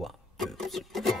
One, two, three, four.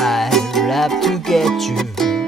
I'd love to get you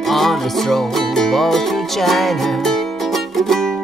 on a stroll boat to China,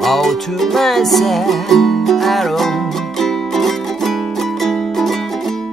all to myself alone.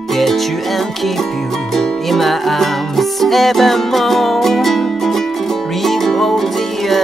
Get you and keep you in my arms evermore.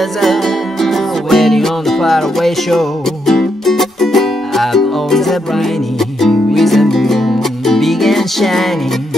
The others waiting on the faraway shore. Up on the briny with the moon big and shining.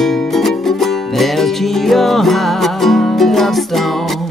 Melting your heart of stone.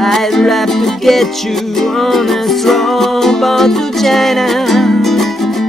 I'd love to get you on a strong boat to China,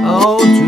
oh, all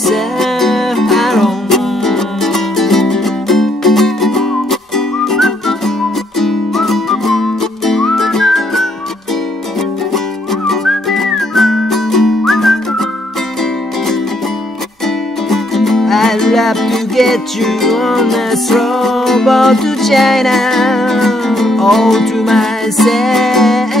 I'd love to get you on a strong boat to China, all to myself